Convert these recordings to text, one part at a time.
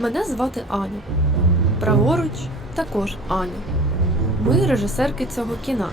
Мене звати Аня. Праворуч також Аня. Ми режисерки цього кіна.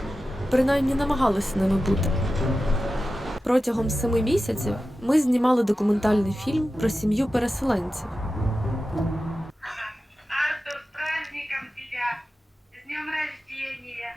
Принаймні намагалися ними бути. Протягом семи місяців ми знімали документальний фільм про сім'ю переселенців. Артур, с праздником тебя! С днем рождения!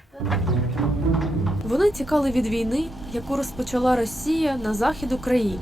Вони тікали від війни, яку розпочала Росія на захід України.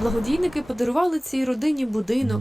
Благодійники подарували цій родині будинок,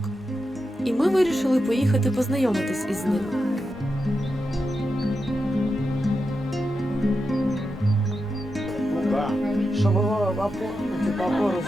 і ми вирішили поїхати познайомитись із ними. Щоб було опору.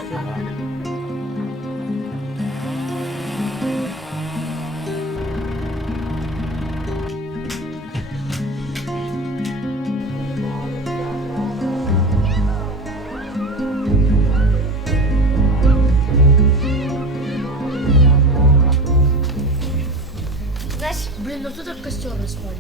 Блин, ну кто так костер распали?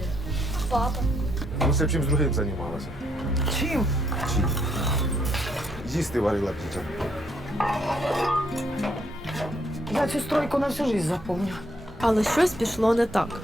Папа. Ну, це чимсь другим займалася. Чим? Чим? Їсти варила дітям. Я цю стройку на всю жизнь запомню. Але щось пішло не так.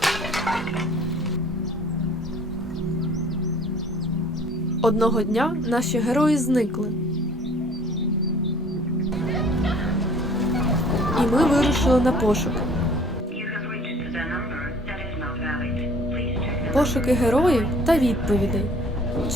Одного дня наші герої зникли. І ми вирушили на пошуки. You have reached the number Пошуки героїв та відповідей.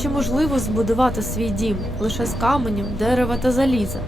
Чи можливо збудувати свій дім лише з каменів, дерева та заліза?